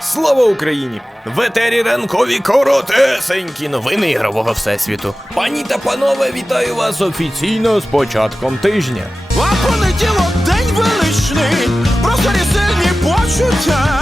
Слава Україні! В етері ранкові коротесенькі новини ігрового всесвіту. Пані та панове, вітаю вас офіційно з початком тижня. А понеділок день величний, прозорі сильні почуття.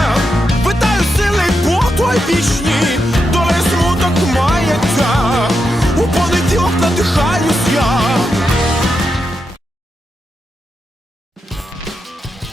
Витаю сили по той бічні, доля смуток маєтя. У понеділок надихаюсь я.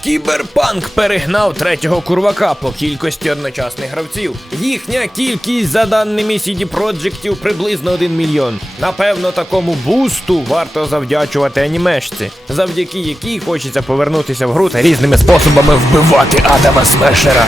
Кіберпанк перегнав третього курвака по кількості одночасних гравців. Їхня кількість, за даними CD Projekt, приблизно 1 мільйон. Напевно, такому бусту варто завдячувати анімешці, завдяки якій хочеться повернутися в гру та різними способами вбивати Адама Смешера.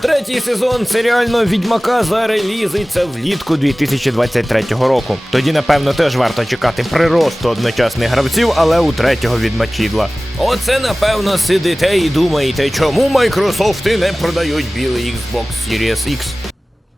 Третій сезон серіального відьмака зарелізиться влітку 2023 року. Тоді, напевно, теж варто чекати приросту одночасних гравців, але у третього відмачідла. Оце, напевно, сидите і думаєте, чому Майкрософти не продають білий Xbox Series X.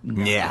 Ні.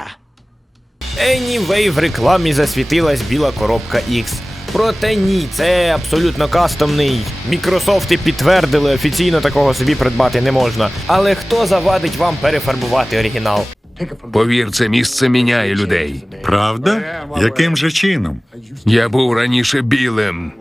Anyway, в рекламі засвітилась біла коробка X. Проте ні, це абсолютно кастомний. Мікрософти підтвердили, офіційно такого собі придбати не можна. Але хто завадить вам перефарбувати оригінал? Повір, це місце міняє людей. Правда? Яким же чином? Я був раніше білим.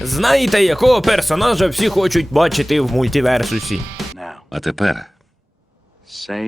Знаєте, якого персонажа всі хочуть бачити в мультиверсусі? А тепер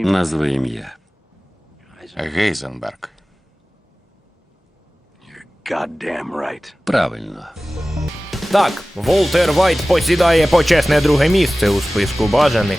назви ім'я. Гейзенберг. Правильно. Так, Волтер Вайт посідає почесне друге місце у списку бажаних.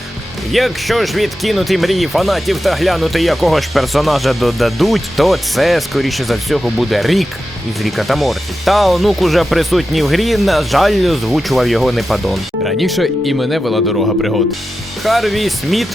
Якщо ж відкинути мрії фанатів та глянути, якого ж персонажа додадуть, то це, скоріше за всього, буде Рік із Ріка та Морті. Та онук уже присутній в грі, на жаль, озвучував його Непадон. Раніше і мене вела дорога пригод. Харві Сміт.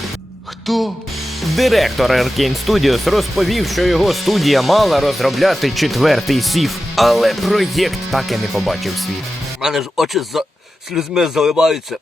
Хто? Директор Arkane Studios розповів, що його студія мала розробляти четвертий сів, але проєкт так і не побачив світ. У мене ж очі за слізьми заливаються.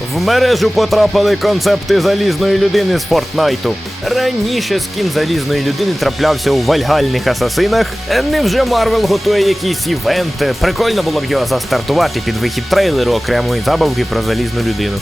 В мережу потрапили концепти залізної людини з Фортнайту. Раніше скін залізної людини траплявся у вальгальних асасинах. Невже Марвел готує якийсь івент? Прикольно було б його застартувати під вихід трейлеру окремої забавки про залізну людину.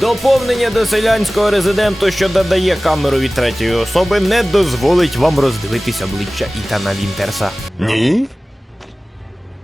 Доповнення до селянського резиденту, що додає камеру від третьої особи, не дозволить вам роздивитись обличчя Ітана Вінтерса. Ні?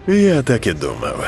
Я так і думав.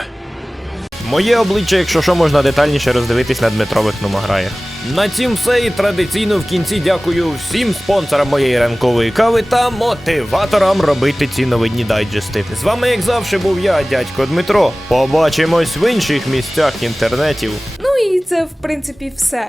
Моє обличчя, якщо що, можна детальніше роздивитись на Дмитрових номограях. На цім все і традиційно в кінці дякую всім спонсорам моєї ранкової кави та мотиваторам робити ці новидні дайджести. З вами, як завжди, був я, дядько Дмитро. Побачимось в інших місцях інтернетів. Ну і це в принципі все.